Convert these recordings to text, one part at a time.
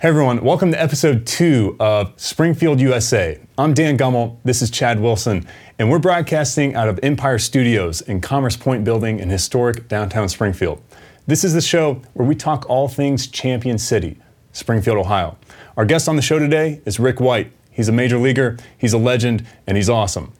Hey everyone, welcome to episode two of Springfield, USA. I'm Dan Gummel, this is Chad Wilson, and we're broadcasting out of Empire Studios in Commerce Point Building in historic downtown Springfield. This is the show where we talk all things Champion City, Springfield, Ohio. Our guest on the show today is Rick White. He's a major leaguer, he's a legend, and he's awesome.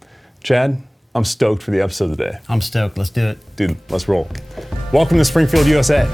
Chad, I'm stoked for the episode today. I'm stoked. Let's do it. Dude, let's roll. Welcome to Springfield, USA.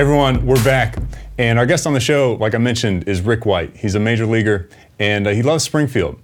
Everyone, we're back. And our guest on the show, like I mentioned, is Rick White. He's a major leaguer and uh, he loves Springfield.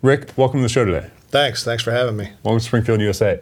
Rick, welcome to the show today. Thanks. Thanks for having me. Welcome to Springfield, USA.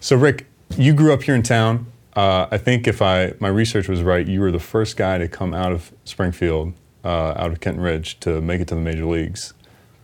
So, Rick, you grew up here in town. Uh, I think if I my research was right, you were the first guy to come out of Springfield, uh, out of Kenton Ridge, to make it to the major leagues.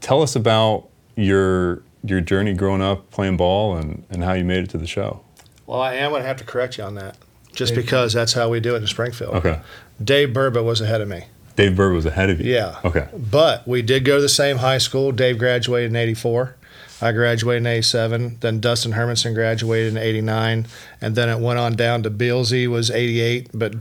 Tell us about your your journey growing up playing ball and, and how you made it to the show. Well, I am going to have to correct you on that, just because that's how we do it in Springfield. Okay. Dave Burba was ahead of me. Dave Burba was ahead of you. Yeah. Okay. But we did go to the same high school. Dave graduated in 84. I graduated in 87. Then Dustin Hermanson graduated in 89. And then it went on down to Bealsy was 88, but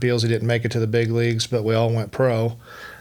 Bealsy didn't make it to the big leagues, but we all went pro.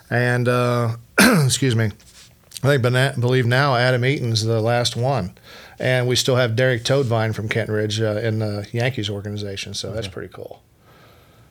And, uh, excuse me, I think, believe now Adam Eaton's the last one. And we still have Derek Toadvine from Kenton Ridge uh, in the Yankees organization, so that's pretty cool.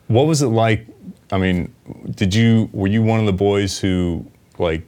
What was it like? I mean, did you were you one of the boys who like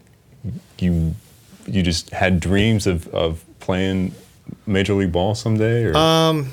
you you just had dreams of, of playing major league ball someday? Or? Um,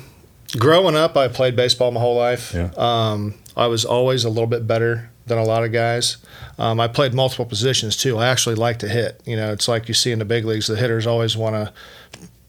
growing up, I played baseball my whole life. Yeah. Um, I was always a little bit better than a lot of guys. Um, I played multiple positions too. I actually like to hit. You know, it's like you see in the big leagues, the hitters always want to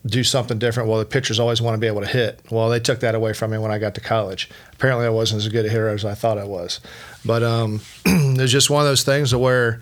do something different. Well, the pitchers always want to be able to hit. Well, they took that away from me when I got to college. Apparently, I wasn't as good a hitter as I thought I was. But um, it was just one of those things where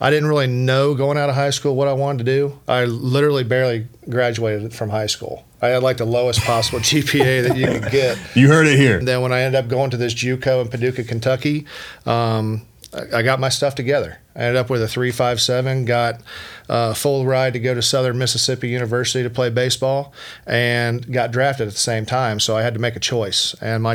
I didn't really know going out of high school what I wanted to do. I literally barely graduated from high school. I had like the lowest possible GPA that you could get. You heard it here. And then when I ended up going to this JUCO in Paducah, Kentucky, um, I got my stuff together. I ended up with a 357, got a full ride to go to Southern Mississippi University to play baseball, and got drafted at the same time. So I had to make a choice, and my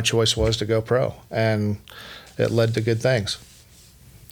choice was to go pro, and it led to good things.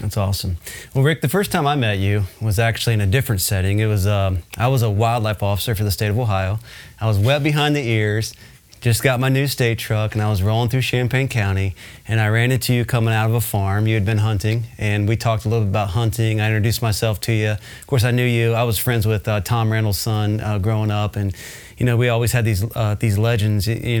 That's awesome. Well, Rick, the first time I met you was actually in a different setting. It was um, I was a wildlife officer for the state of Ohio. I was wet behind the ears just got my new state truck and I was rolling through Champaign County and I ran into you coming out of a farm. You had been hunting and we talked a little bit about hunting. I introduced myself to you. Of course, I knew you. I was friends with uh, Tom Randall's son uh, growing up, and you know we always had these uh, these legends. You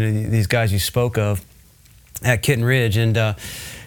know these guys you spoke of at Kenton Ridge, and uh,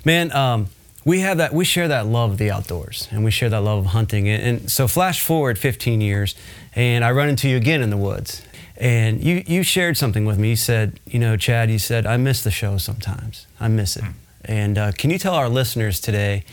man. Um, we have that we share that love of the outdoors and we share that love of hunting and, and so flash forward 15 years and i run into you again in the woods and you, you shared something with me. You said, you know, Chad, you said, I miss the show sometimes. I miss it. And uh, can you tell our listeners today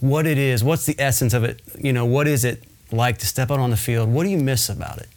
what it is? What's the essence of it? You know, what is it like to step out on the field? What do you miss about it?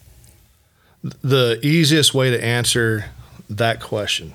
The easiest way to answer that question,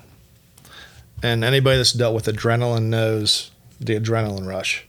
and anybody that's dealt with adrenaline knows the adrenaline rush.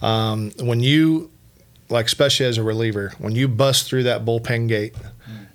Um, when you, like, especially as a reliever, when you bust through that bullpen gate,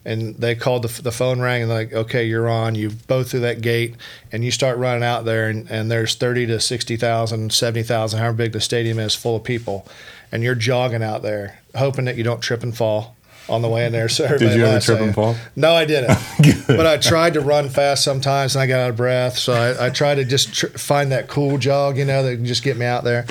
and they called the, the phone rang and like okay you're on. You both through that gate and you start running out there and, and there's 30 to 60,000 70,000 however big the stadium is full of people. And you're jogging out there hoping that you don't trip and fall on the way in there so did you ever trip and fall? No I didn't. But I tried to run fast sometimes and I got out of breath. So I, I tried to just tr- find that cool jog you know that can just get me out there.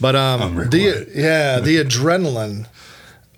But um the yeah the adrenaline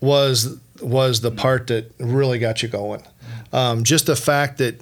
was was the part that really got you going. Um, just the fact that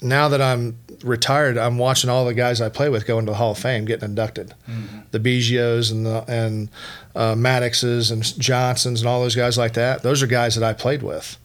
now that I'm retired, I'm watching all the guys I play with go into the Hall of Fame getting inducted. Mm-hmm. The Biggios and the and uh, Maddoxes and Johnsons and all those guys like that. Those are guys that I played with.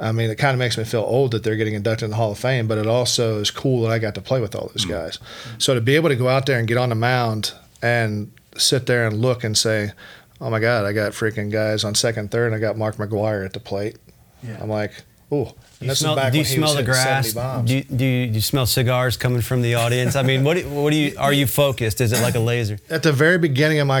I mean, it kind of makes me feel old that they're getting inducted in the Hall of Fame, but it also is cool that I got to play with all those mm-hmm. guys. So to be able to go out there and get on the mound and sit there and look and say, oh my God, I got freaking guys on second, third, and I got Mark McGwire at the plate. Yeah. I'm like, oh. You smell, do you smell the grass? Do you, do, you, do you smell cigars coming from the audience? I mean, what, what do you, are you focused? Is it like a laser? At the very beginning of my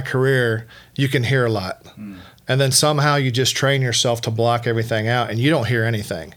career, you can hear a lot. Mm. and then somehow you just train yourself to block everything out, and you don't hear anything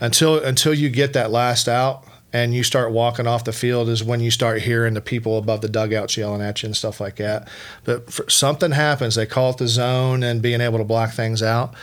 until until you get that last out and you start walking off the field is when you start hearing the people above the dugouts yelling at you and stuff like that. But something happens. They call it the zone and being able to block things out.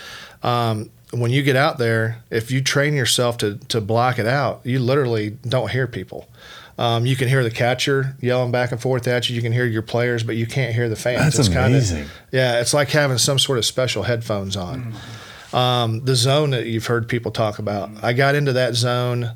Um, when you get out there, if you train yourself to to block it out, you literally don't hear people. Um, you can hear the catcher yelling back and forth at you. You can hear your players, but you can't hear the fans. That's it's amazing. Kinda, yeah, it's like having some sort of special headphones on. Mm-hmm. Um, the zone that you've heard people talk about. I got into that zone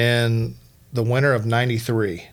in the winter of '93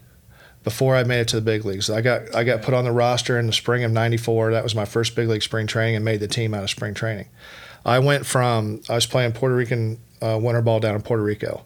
before I made it to the big leagues. I got I got put on the roster in the spring of '94. That was my first big league spring training and made the team out of spring training. I went from I was playing Puerto Rican uh, winter ball down in Puerto Rico.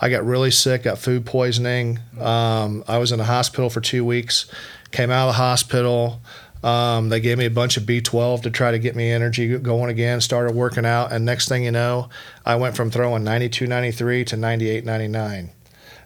I got really sick, got food poisoning. Um, I was in the hospital for two weeks. Came out of the hospital. Um, they gave me a bunch of B12 to try to get me energy going again. Started working out, and next thing you know, I went from throwing 92, 93 to 98, 99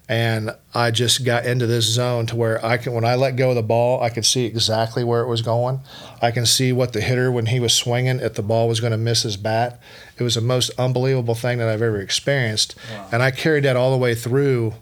and I just got into this zone to where I can when I let go of the ball, I could see exactly where it was going. I can see what the hitter when he was swinging if the ball was going to miss his bat. It was the most unbelievable thing that I've ever experienced, wow. and I carried that all the way through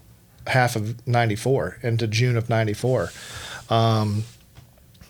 half of '94 into June of '94. Um,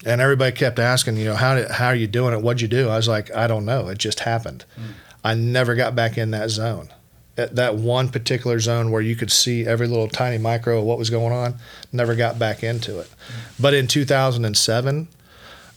and everybody kept asking, you know, how did, how are you doing it? What'd you do? I was like, I don't know. It just happened. Mm. I never got back in that zone at that one particular zone where you could see every little tiny micro of what was going on, never got back into it. But in 2007,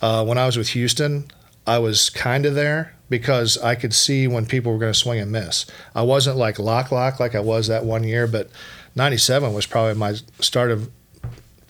uh, when I was with Houston, I was kind of there because I could see when people were going to swing and miss. I wasn't like lock lock like I was that one year, but 97 was probably my start of,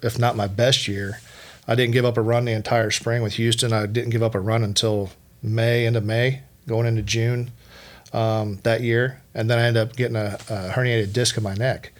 if not my best year. I didn't give up a run the entire spring with Houston. I didn't give up a run until May, into May, going into June um, that year, and then I ended up getting a, a, herniated disc in my neck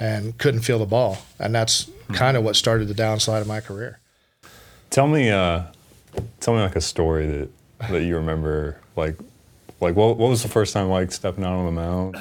and couldn't feel the ball, and that's mm-hmm. kind of what started the downslide of my career. Tell me, uh, tell me like a story that that you remember, like, like what what was the first time like stepping out on the mound?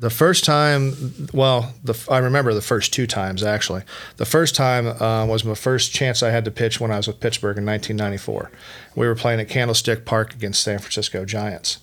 The first time, well, the, I remember the first two times actually. The first time uh, was my first chance I had to pitch when I was with Pittsburgh in 1994. We were playing at Candlestick Park against San Francisco Giants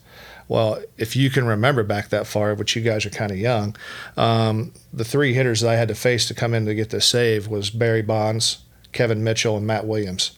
well, if you can remember back that far, which you guys are kind of young, um, the three hitters that I had to face to come in to get this save was Barry Bonds, Kevin Mitchell, and Matt Williams.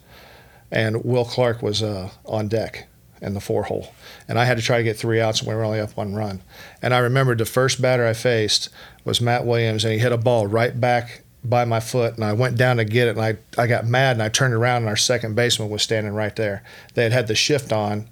And Will Clark was uh, on deck in the four hole. And I had to try to get three outs, and we were only up one run. And I remembered the first batter I faced was Matt Williams, and he hit a ball right back by my foot and I went down to get it and I, I got mad and I turned around and our second baseman was standing right there. They had had the shift on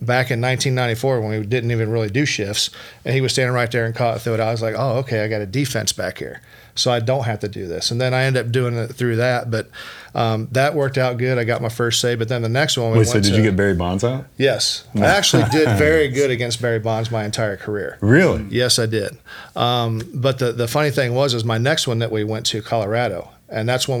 back in 1994 when we didn't even really do shifts, and he was standing right there and caught through it. I was like, oh, okay, I got a defense back here, so I don't have to do this. And then I ended up doing it through that, but um, that worked out good. I got my first save, but then the next one. We Wait, so did to, you get Barry Bonds out? Yes, I actually did very good against Barry Bonds my entire career. Really? Yes, I did. Um, but the the funny thing was, is my next one that we went to Colorado, and that's when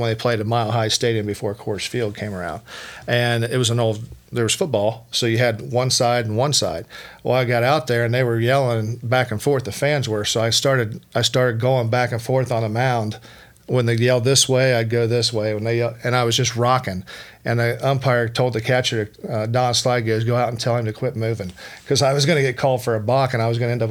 they played at Mile High Stadium before Coors Field came around, and it was an old there was football, so you had one side and one side. Well, I got out there and they were yelling back and forth. The fans were, so I started I started going back and forth on the mound. When they yelled this way, I'd go this way. When they yelled, and I was just rocking. And the umpire told the catcher, uh, Don Slaught, goes, go out and tell him to quit moving, because I was going to get called for a balk, and I was going to end up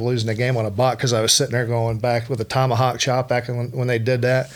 losing the game on a balk because I was sitting there going back with a tomahawk chop back when, when they did that.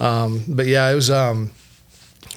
Um, but yeah, it was. Um,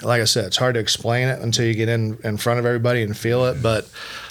like I said, it's hard to explain it until you get in in front of everybody and feel it. But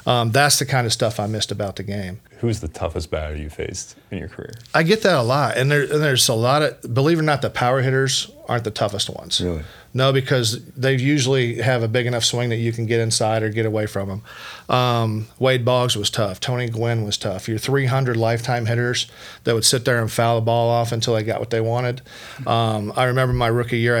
um, that's the kind of stuff I missed about the game. Who's the toughest batter you faced in your career? I get that a lot, and, there, and there's a lot of believe it or not, the power hitters aren't the toughest ones. Really? No, because they usually have a big enough swing that you can get inside or get away from them. Um, Wade Boggs was tough. Tony Gwynn was tough. Your 300 lifetime hitters that would sit there and foul the ball off until they got what they wanted. Um, I remember my rookie year, I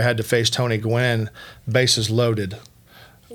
had to face Tony Gwynn, bases loaded.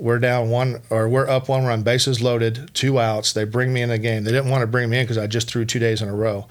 We're down one, or we're up one run, bases loaded, two outs. They bring me in the game. They didn't want to bring me in because I just threw two days in a row.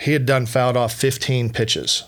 He had done fouled off 15 pitches.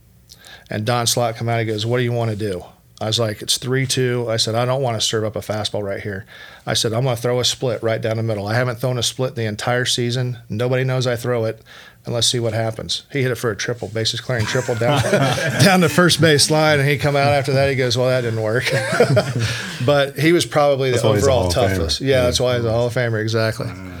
And Don Slaught come out and goes, What do you want to do? I was like, it's 3 2. I said, I don't want to serve up a fastball right here. I said, I'm going to throw a split right down the middle. I haven't thrown a split the entire season. Nobody knows I throw it, and let's see what happens. He hit it for a triple, bases clearing triple down, down the first base line, and he come out after that. He goes, Well, that didn't work. but he was probably That's the why he's a overall toughest. Yeah, Yeah. that's why he's a Hall of Famer, exactly. Uh,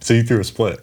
so you threw a split.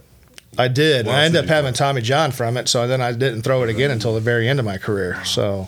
I did. I ended up having Tommy John from it, so then I didn't throw it again until the very end of my career. So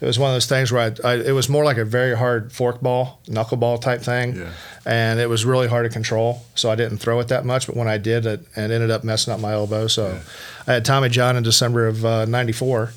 it was one of those things where I, I it was more like a very hard forkball, knuckleball type thing, Yeah. And it was really hard to control. So I didn't throw it that much, but when I did, it, it ended up messing up my elbow. So I had Tommy John in December of uh, '94,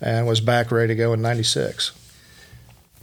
and was back ready to go in '96.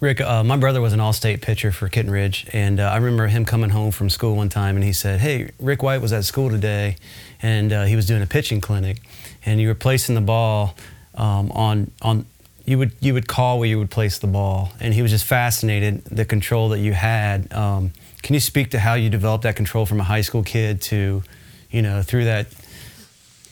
Rick, uh, my brother was an all-state pitcher for Kenton Ridge, and uh, I remember him coming home from school one time, and he said, "Hey, Rick White was at school today, and uh, he was doing a pitching clinic, and you were placing the ball um, on on." You would you would call where you would place the ball, and he was just fascinated the control that you had. Um, can you speak to how you developed that control from a high school kid to, you know, through that?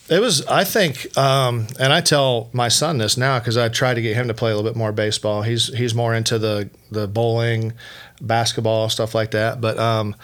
It was, I think, um, and I tell my son this now because I try to get him to play a little bit more baseball. He's he's more into the the bowling, basketball, stuff like that. But um,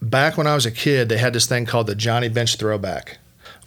back when I was a kid, they had this thing called the Johnny Bench throwback.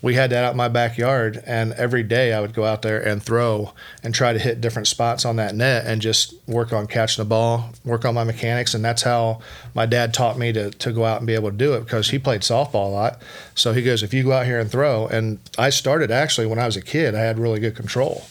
We had that out in my backyard, and every day I would go out there and throw and try to hit different spots on that net and just work on catching the ball, work on my mechanics. And that's how my dad taught me to, to go out and be able to do it because he played softball a lot. So he goes, if you go out here and throw, and I started actually when I was a kid, I had really good control.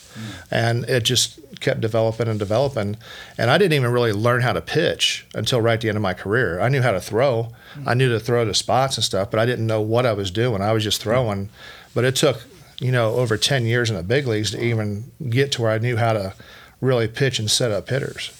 And it just kept developing and developing. And I didn't even really learn how to pitch until right at the end of my career. I knew how to throw. I knew to throw to spots and stuff, but I didn't know what I was doing. I was just throwing. But it took, you know, over 10 years in the big leagues to even get to where I knew how to really pitch and set up hitters.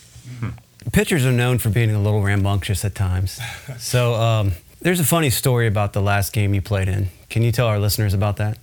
Pitchers are known for being a little rambunctious at times. So um, there's a funny story about the last game you played in. Can you tell our listeners about that?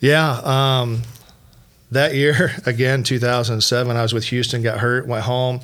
Yeah. Um, that year, again, 2007, I was with Houston, got hurt, went home.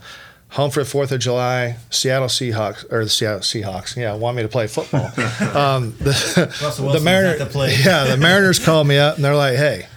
Home for the Fourth of July, Seattle Seahawks or the Seattle Seahawks. Yeah, want me to play football. um, the, the Mariners, yeah, the Mariners called me up and they're like, "Hey,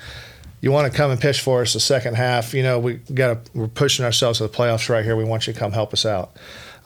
you want to come and pitch for us the second half? You know, we got to, we're pushing ourselves to the playoffs right here. We want you to come help us out."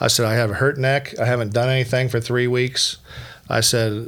I said, "I have a hurt neck. I haven't done anything for three weeks." I said,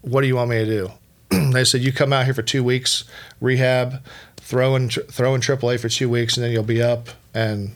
"What do you want me to do?" they said, "You come out here for two weeks, rehab, throw in tr- throw in AAA for two weeks, and then you'll be up, and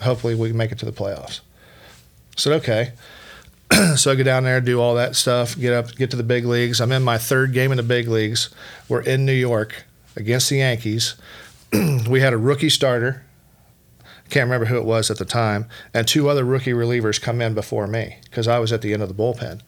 hopefully we can make it to the playoffs." I said, "Okay." so I go down there, do all that stuff, get up, get to the big leagues. I'm in my third game in the big leagues. We're in New York against the Yankees. we had a rookie starter. Can't remember who it was at the time, and two other rookie relievers come in before me because I was at the end of the bullpen.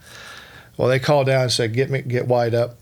Well, they called down and said, "Get me, get White up."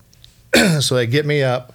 so they get me up.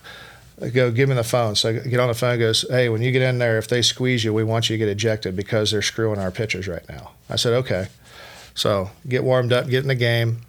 They go, give me the phone. So I get on the phone. Goes, hey, when you get in there, if they squeeze you, we want you to get ejected because they're screwing our pitchers right now. I said, okay. So get warmed up, get in the game.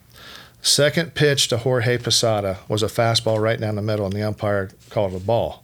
Second pitch to Jorge Posada was a fastball right down the middle, and the umpire called it a ball.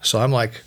So I'm like,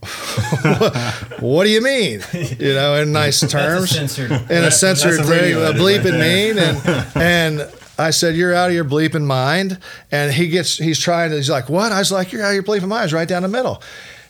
what do you mean? You know, in nice terms in a censored That's a thing, a bleeping mean, and and I said, "You're out of your bleeping mind." And he gets, he's trying to, he's like, "What?" I was like, "You're out of your bleeping mind." It's right down the middle.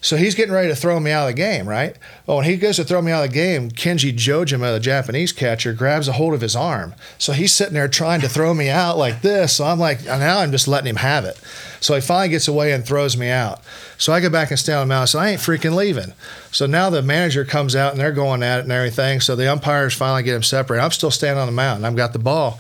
So he's getting ready to throw me out of the game, right? Oh, when he goes to throw me out of the game, Kenji Jojima, the Japanese catcher, grabs a hold of his arm. So he's sitting there trying to throw me out like this. So I'm like, now I'm just letting him have it. So he finally gets away and throws me out. So I go back and stand on the mound. So I ain't freaking leaving. So now the manager comes out and they're going at it and everything. So the umpires finally get him separated. I'm still standing on the mound I've got the ball.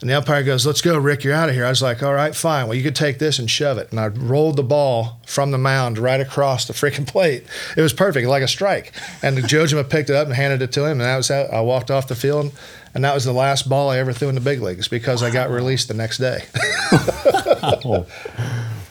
And the umpire goes, Let's go, Rick, you're out of here. I was like, All right, fine. Well, you could take this and shove it. And I rolled the ball from the mound right across the freaking plate. It was perfect, like a strike. And the Jojima picked it up and handed it to him. And that was how I walked off the field. And that was the last ball I ever threw in the big leagues because I got released the next day.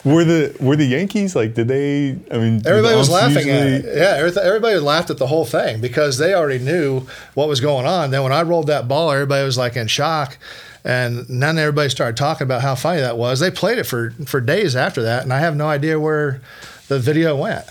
Were the were the Yankees like? Did they? I mean, Everybody was laughing at usually- it. Yeah, everybody laughed at the whole thing because they already knew what was going on. Then when I rolled that ball, everybody was like in shock, and then everybody started talking about how funny that was. They played it for for days after that, and I have no idea where the video went.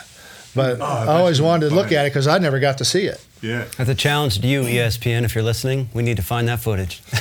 But Oh, I always wanted to look at it because I never got to see it. Yeah. That's a challenge to you, ESPN, if you're listening. We need to find that footage.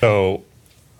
So,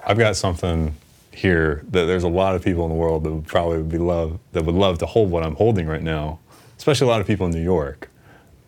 I've got something here that there's a lot of people in the world that would probably be love that would love to hold what I'm holding right now. especially a lot of people in New York.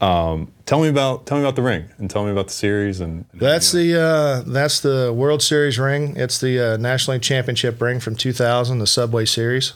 Um, tell me about tell me about the ring and tell me about the series and. and That's the uh, that's the World Series ring. It's the uh, National League Championship ring from 2000, the Subway Series.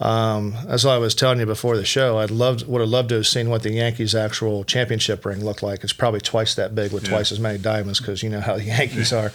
Um, as I was telling you before the show, I'd loved would have loved to have seen what the Yankees' actual championship ring looked like. It's probably twice that big with Yeah. twice as many diamonds because you know how the Yankees are.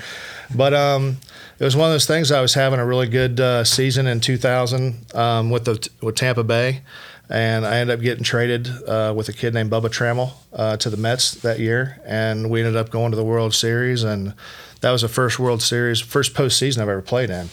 But um, it was one of those things. I was having a really good uh, season in 2000 um, with the with Tampa Bay, and I ended up getting traded uh, with a kid named Bubba Trammell uh, to the Mets that year, and we ended up going to the World Series, and that was the first World Series, first postseason I've ever played in,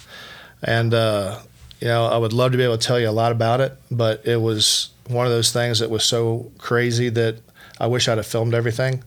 and uh, you know I would love to be able to tell you a lot about it, but it was one of those things that was so crazy that I wish I'd have filmed everything.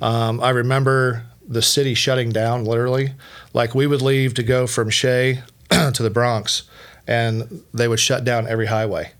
Um, I remember the city shutting down literally. Like we would leave to go from Shea to the Bronx, and they would shut down every highway.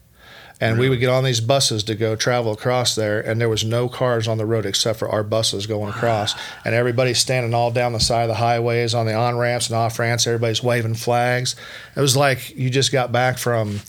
And we would get on these buses to go travel across there, and there was no cars on the road except for our buses going across. And everybody's standing all down the side of the highways on the on ramps and off ramps. Everybody's waving flags. It was like you just got back from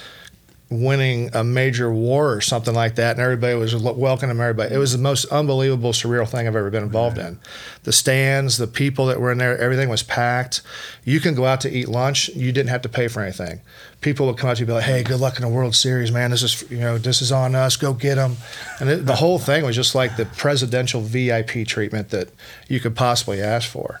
winning a major war or something like that, and everybody was welcoming everybody. It was the most unbelievable, surreal thing I've ever been involved in. The stands, the people that were in there, everything was packed. You can go out to eat lunch, you didn't have to pay for anything. People would come up to you and be like, "Hey, good luck in the World Series, man. This is you know this is on us. Go get them." And it, the whole thing was just like the presidential VIP treatment that you could possibly ask for.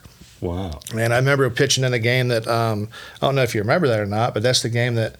Wow. And I remember pitching in a game that um, I don't know if you remember that or not, but that's the game that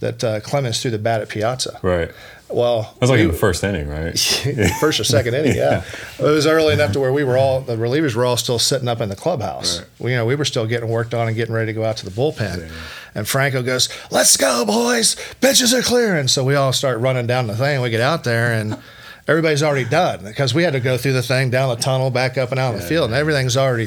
that uh, Clemens threw the bat at Piazza. Right. Well, That was like in we- the first inning, right? first or second inning. Yeah, it was early enough to where we were all the relievers were all still sitting up in the clubhouse. Right. We, you know, we were still getting worked on and getting ready to go out to the bullpen. And Franco goes, "Let's go, boys! Pitches are clearing." So we all start running down the thing. We get out there and. Everybody's already done because we had to go through the thing down the tunnel, back up and out of the field, and everything's already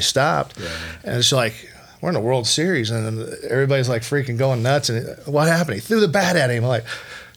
stopped. And it's like we're in the World Series, and everybody's like freaking going nuts. And what happened? He threw the bat at him. Like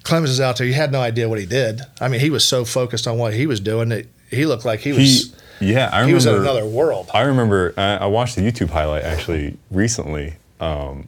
Clemens is out there. You had no idea what he did. I mean, he was so focused on what he was doing that he looked like he He, was yeah, I remember. he was in another world. I remember I, I watched the YouTube highlight actually recently, um,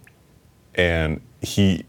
and he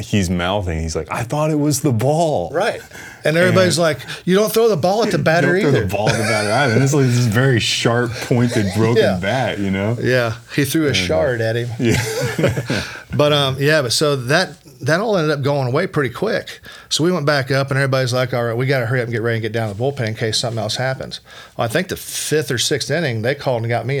he's mouthing. He's like, "I thought it was the ball." Right. And everybody's like, you don't throw the ball at the batter Don't throw either. the ball at the batter either. And it's like this very sharp, pointed, broken Yeah. bat. You know. Yeah, he threw a shard at him. Yeah. But um, yeah, but so that that all ended up going away pretty quick. So we went back up, and everybody's like, "All right, we got to hurry up and get ready and get down to the bullpen in case something else happens." Well, I think the fifth or sixth inning, they called and got me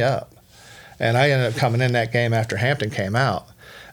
up, and I ended up coming in that game after Hampton came out,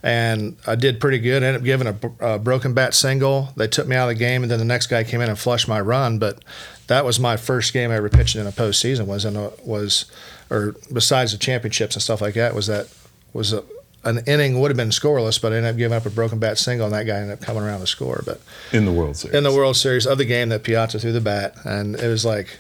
and I did pretty good. ended up giving a, a broken bat single. They took me out of the game, and then the next guy came in and flushed my run. But that was my first game I ever pitched in a postseason. Was in a was, or besides the championships and stuff like that, was that was a an inning would have been scoreless, but I ended up giving up a broken bat single, and that guy ended up coming around to score. But In the World Series. in the World Series of the game that Piazza threw the bat, and it was like,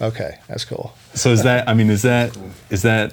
okay, that's cool. so is that? I mean, is that? Is that?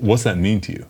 What's that mean to you?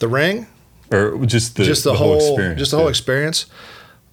The ring, Or just the just the, whole, experience? just the whole yeah. experience.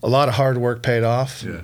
A lot of hard work paid off. Yeah.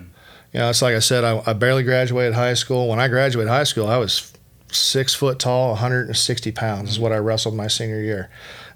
You know, it's like I said, I, I barely graduated high school. When I graduated high school, I was six foot tall, 160 pounds is what I wrestled my senior year.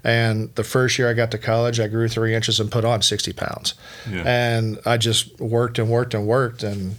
And the first year I got to college, I grew three inches and put on 60 pounds. Yeah. And I just worked and worked and worked. And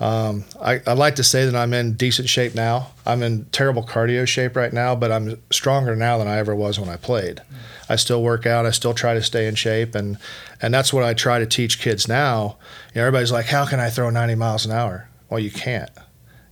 um, I, I like to say that I'm in decent shape now. I'm in terrible cardio shape right now, but I'm stronger now than I ever was when I played. I still work out. I still try to stay in shape, and and that's what I try to teach kids now. You know, everybody's like, "How can I throw 90 miles an hour?" Well, you can't.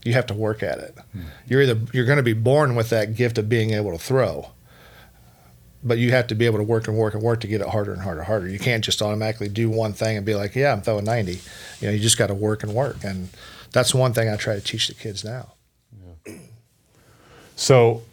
You have to work at it. You're either you're going to be born with that gift of being able to throw, but you have to be able to work and work and work to get it harder and harder and harder. You can't just automatically do one thing and be like, "Yeah, I'm throwing 90." You know, you just got to work and work, and that's one thing I try to teach the kids now. So,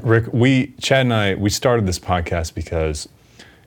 Rick, we Chad and I we started this podcast because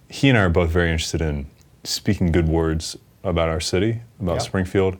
he and I are both very interested in speaking good words about our city, about Yeah. Springfield,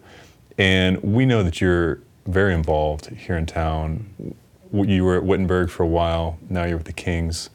and we know that you're very involved here in town. You were at Wittenberg for a while. Now you're with the Kings,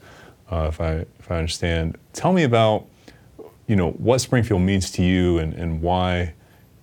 uh, if I if I understand. Tell me about you know what Springfield means to you and, and why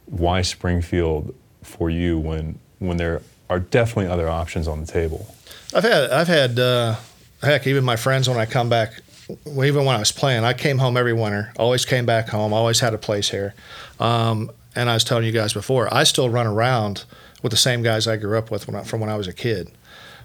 why Springfield for you when when there are definitely other options on the table. I've had I've had uh, heck even my friends when I come back, even when I was playing, I came home every winter. Always came back home. Always had a place here. Um, and I was telling you guys before, I still run around with the same guys I grew up with when I, from when I was a kid.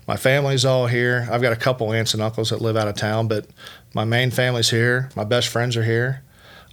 My family's all here. I've got a couple aunts and uncles that live out of town, but my main family's here. My best friends are here.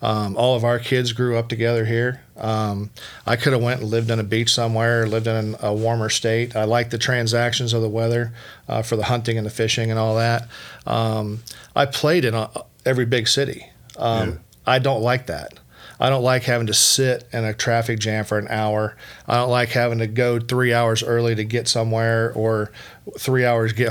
Um, all of our kids grew up together here. Um, I could have went and lived on a beach somewhere, lived in a warmer state. I like the transactions of the weather uh, for the hunting and the fishing and all that. Um, I played in a, every big city. Um, yeah. I don't like that. I don't like having to sit in a traffic jam for an hour. I don't like having to go three hours early to get somewhere or three hours get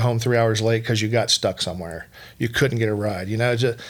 home three hours late because you got stuck somewhere. You couldn't get a ride. You know, just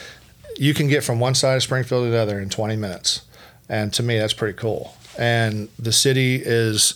you can get from one side of Springfield to the other in 20 minutes. And to me, that's pretty cool. And the city is,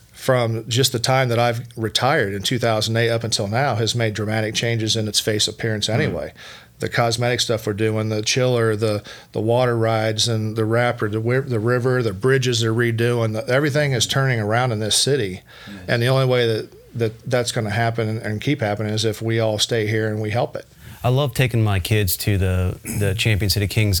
from just the time that I've retired in 2008 up until now, has made dramatic changes in its face appearance anyway. Mm-hmm. The cosmetic stuff we're doing, the chiller, the the water rides, and the rapper, the, the river, the bridges they're redoing, the, everything is turning around in this city. And the only way that, that that's going to happen and keep happening is if we all stay here and we help it. I love taking my kids to the, the Champion City Kings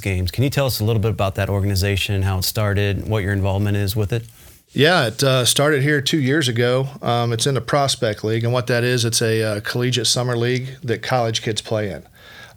games. Can you tell us a little bit about that organization, how it started, what your involvement is with it? Yeah, it uh, started here two years ago. Um, it's in the Prospect League, and what that is, it's a uh, collegiate summer league that college kids play in.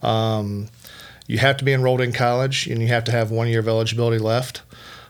Um, you have to be enrolled in college, and you have to have one year of eligibility left.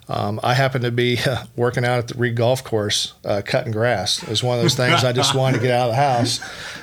Um, I happen to be uh, working out at the Reid Golf Course, uh, cutting grass. It was one of those things I just wanted to get out of the house.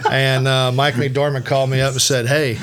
And uh, Mike McDormand called me up and said, "Hey,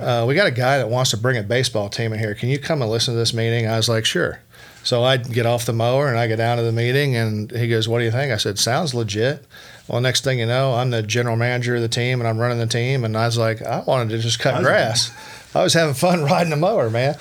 uh, we got a guy that wants to bring a baseball team in here. Can you come and listen to this meeting?" I was like, "Sure." So I get off the mower and I get down to the meeting, and he goes, "What do you think?" I said, "Sounds legit." Well, next thing you know, I'm the general manager of the team and I'm running the team, and I was like, I wanted to just cut grass. I was having fun riding the mower, man.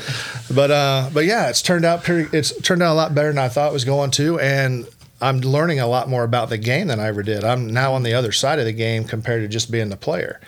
But uh, but yeah, it's turned out pretty. It's turned out a lot better than I thought it was going to, and I'm learning a lot more about the game than I ever did. I'm now on the other side of the game compared to just being the player,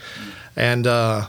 and. Uh,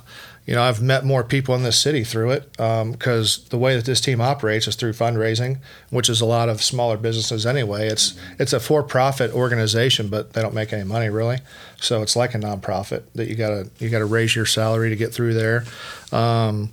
you know, I've met more people in this city through it because um, the way that this team operates is through fundraising, which is a lot of smaller businesses anyway. It's it's a for-profit organization, but they don't make any money really. So it's like a nonprofit that you gotta you gotta raise your salary to get through there. Um,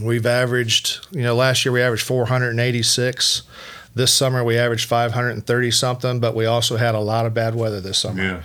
we've averaged, you know, last year we averaged 486. This summer we averaged 530 something, but we also had a lot of bad weather this summer.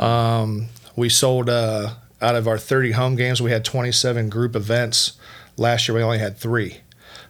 Yeah. Um, we sold. Uh, out of our 30 home games, we had 27 group events. Last year, we only had three.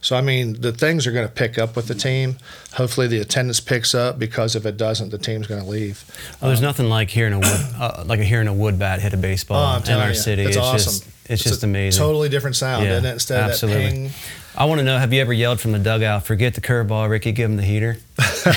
So I mean, the things are going to pick up with the team. Hopefully, the attendance picks up because if it doesn't, the team's going to leave. Well, there's um, nothing like hearing a wood, uh, like hearing a wood bat hit a baseball oh, in our you, city. It's, it's awesome. Just, it's, it's just amazing. Totally different sound, yeah, isn't it? Instead absolutely. of that ping. I want to know: Have you ever yelled from the dugout, "Forget the curveball, Ricky, give him the heater"?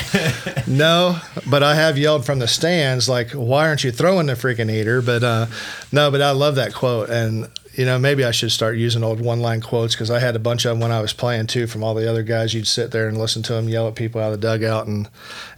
no, but I have yelled from the stands, like, "Why aren't you throwing the freaking heater?" But uh, no, but I love that quote, and you know, maybe I should start using old one line quotes because I had a bunch of them when I was playing too from all the other guys. You'd sit there and listen to them yell at people out of the dugout. And,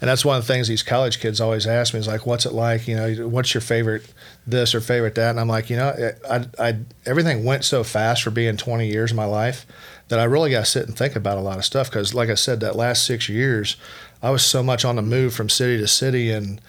and that's one of the things these college kids always ask me is like, what's it like? You know, what's your favorite this or favorite that? And I'm like, you know, I, I, everything went so fast for being 20 years of my life that I really got to sit and think about a lot of stuff. Because, like I said, that last six years, I was so much on the move from city to city and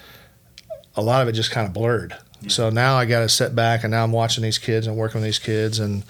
a lot of it just kind of blurred. So now I got to sit back, and now I'm watching these kids and working with these kids, and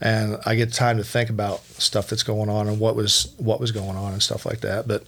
and I get time to think about stuff that's going on and what was what was going on and stuff like that. But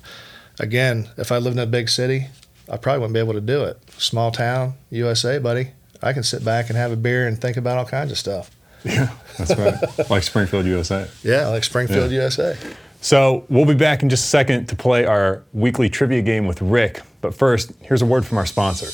again, if I lived in a big city, I probably wouldn't be able to do it. Small town, USA, buddy. I can sit back and have a beer and think about all kinds of stuff. Yeah, that's right. like Springfield, USA. Yeah, like Springfield, yeah. USA. So we'll be back in just a second to play our weekly trivia game with Rick. But first, here's a word from our sponsor.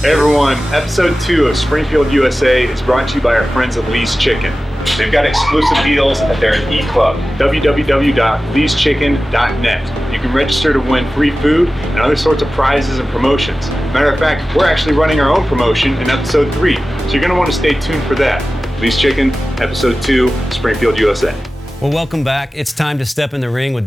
Hey everyone, episode two of Springfield USA is brought to you by our friends at Lee's Chicken. They've got exclusive deals at their e-club, www.leeschicken.net. You can register to win free food and other sorts of prizes and promotions. Matter of fact, we're actually running our own promotion in episode three, so you're going to want to stay tuned for that. Lee's Chicken, episode two, Springfield USA. Well, welcome back. It's time to step in the ring with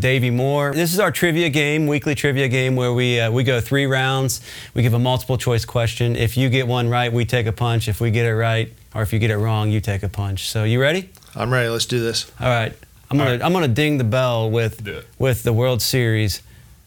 Davey Moore. This is our trivia game, weekly trivia game, where we uh, we go three rounds. We give a multiple choice question. If you get one right, we take a punch. If we get it right, or if you get it wrong, you take a punch. So, you ready? I'm ready. Let's do this. All right. I'm gonna right. I'm gonna ding the bell with with the World Series,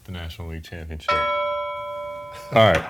the National League Championship. All right.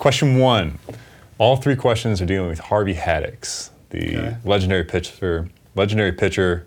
Question one. All three questions are dealing with Harvey Haddix, the okay. legendary pitcher, legendary pitcher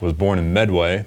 was born in Medway,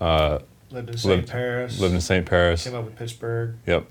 uh, Lived in St. Paris. lived in St. Paris. Came up with Pittsburgh. Yep.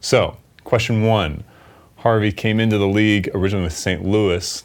So, question one Harvey came into the league originally with St. Louis,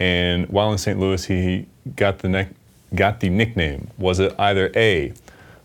and while in St. Louis, he got the, neck got the nickname. Was it either A,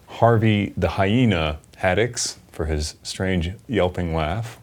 Harvey the Hyena Haddix for his strange yelping laugh,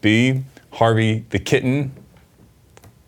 B, Harvey the Kitten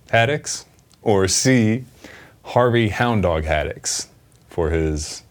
Haddix, or C, Harvey Hound Dog Haddix for his.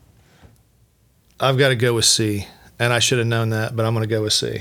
I've got to go with C, and I should have known that, but I'm going to go with C.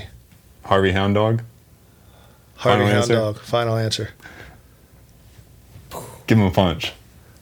Harvey Hound Dog? Harvey Final Hound answer? Dog. Final answer. Give him a punch.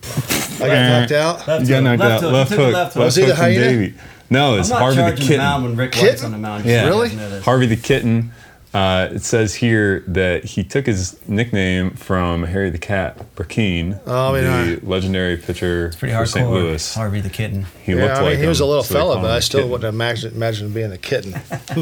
I got knocked out. Left You got knocked Left out. hook. Left hook. left Left hook. Was he the hyena? Davey. No, it's I'm not Harvey the charging the mound when Kitten. Rick Kitten? On the mound. Yeah. Really? You know this. Harvey the Kitten. Uh, it says here that he took his nickname from Harry the Cat Brecheen, Oh, I mean, the legendary pitcher Pretty for hardcore. St. Louis. Harvey the kitten. He yeah, looked I mean, like he was him, a little so fella, but I still Kitten. wouldn't imagine imagine him being a kitten.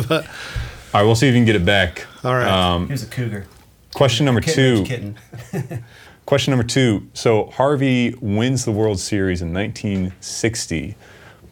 but All right, we'll see if you can get it back. All right. Um, He was a cougar. question number Kitten, two. Kitten. Question number two. So Harvey wins the World Series in 1960,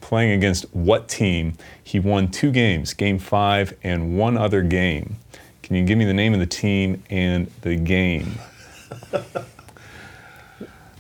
playing against what team? He won two games, Game Five and one other game. Can you give me the name of the team and the game?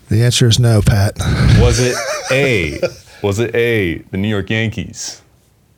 the answer is no, Pat. Was it A? Was it A? The New York Yankees,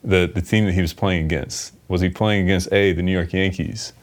the the team that he was playing against? Was he playing against A? The New York Yankees?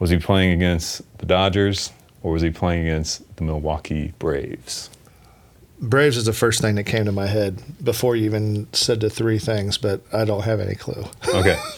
Was he playing against the Dodgers, or was he playing against the Milwaukee Braves? Braves is the first thing that came to my head before you even said the three things, but I don't have any clue. Okay.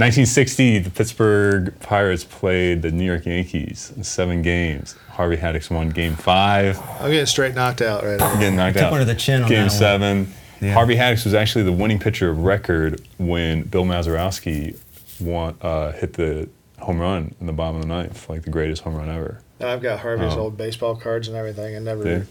1960, the Pittsburgh Pirates played the New York Yankees in seven games. Harvey Haddix won Game Five, I'm getting straight knocked out right now. getting knocked out. one to the chin on Game that one. Seven. Yeah. Harvey Haddix was actually the winning pitcher of record when Bill Mazeroski won, uh, hit the home run in the bottom of the ninth, like the greatest home run ever. And I've got Harvey's Oh. old baseball cards and everything. I never Yeah.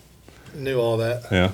knew all that. Yeah.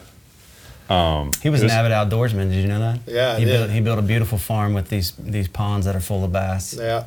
Um, He was it an avid outdoorsman. Did you know that? Yeah, He did. built he built a beautiful farm with these these ponds that are full of bass. Yeah.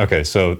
Okay, so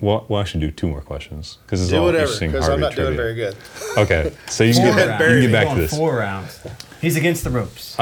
we'll, we'll actually do two more questions because it's Do all whatever, interesting because I'm not trivia. doing very good. Okay, so you can get, back, you can get back to this. Four rounds. He's against the ropes.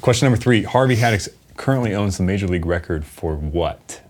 Question number three Harvey Haddix currently owns the major league record for what?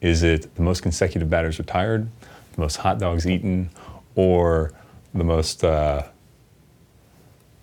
Is it the most consecutive batters retired, the most hot dogs eaten, or the most. Uh,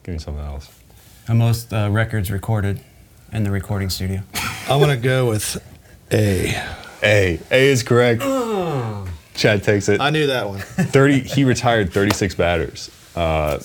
give me something else. the most uh, records recorded in the recording studio. I'm going to go with A. A. A is correct. Chad takes it. I knew that one. 30. He retired 36 batters.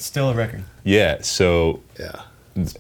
Still a record. Yeah. So, Yeah.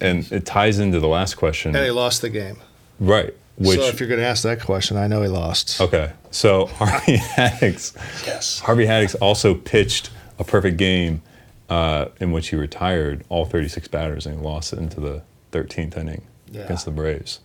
and it ties into the last question. And he lost the game. Right. Which. so if you're going to ask that question, I know he lost. Okay, so Harvey Haddix. Yes. Harvey Haddix also pitched a perfect game uh, in which he retired all 36 batters and he lost it into the 13th inning Yeah. against the Braves.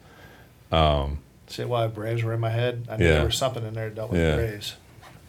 See why Braves were in my head? I knew Yeah. there was something in there that dealt with Yeah. the Braves.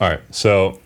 All right, so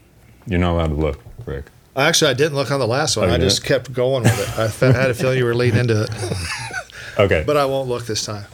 you're not allowed to look, Rick. Actually, I didn't look on the last one. Oh, I just didn't? kept going with it. I fe- had a feeling you were leading into it, Okay, but I won't look this time.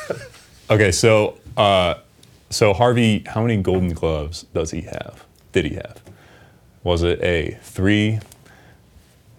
okay, so uh, so Harvey, how many Golden Gloves does he have? Did he have? Was it A three,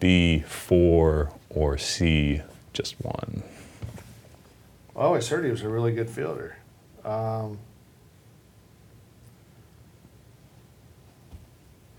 B four, or C just one? I always heard he was a really good fielder. Um,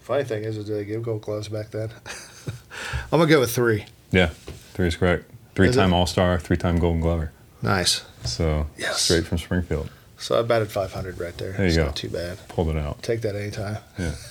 funny thing is, is did they give gold gloves back then? I'm gonna go with three. Yeah, three is correct. Three-time? All-Star, three-time Golden Glover. Nice. So Yes. straight from Springfield. So I batted 500 right there. There you it's go. Not too bad. Pulled it out. Take that anytime. Yeah.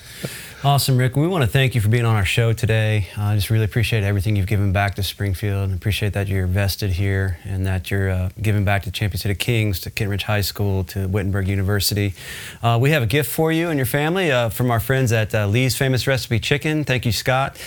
Awesome, Rick. We want to thank you for being on our show today. I just really appreciate everything you've given back to Springfield. and appreciate that you're vested here and that you're uh, giving back to Champion City Kings, to Kenton Ridge High School, to Wittenberg University. Uh, we have a gift for you and your family uh, from our friends at uh, Lee's Famous Recipe Chicken. Thank you, Scott.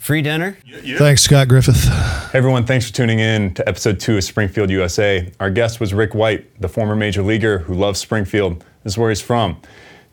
Free dinner. Thanks, Scott Griffith. Hey everyone, thanks for tuning in to episode two of Springfield USA. Our guest was Rick White, the former major leaguer who loves Springfield. This is where he's from.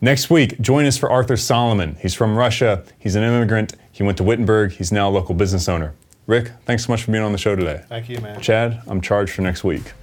Next week, join us for Arthur Solomon. He's from Russia. He's an immigrant. He went to Wittenberg. He's now a local business owner. Rick, thanks so much for being on the show today. Thank you, man. Chad, I'm charged for next week.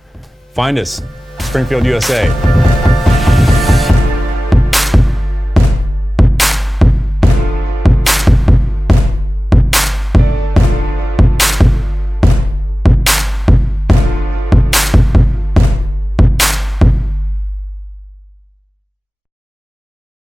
Find us, Springfield USA.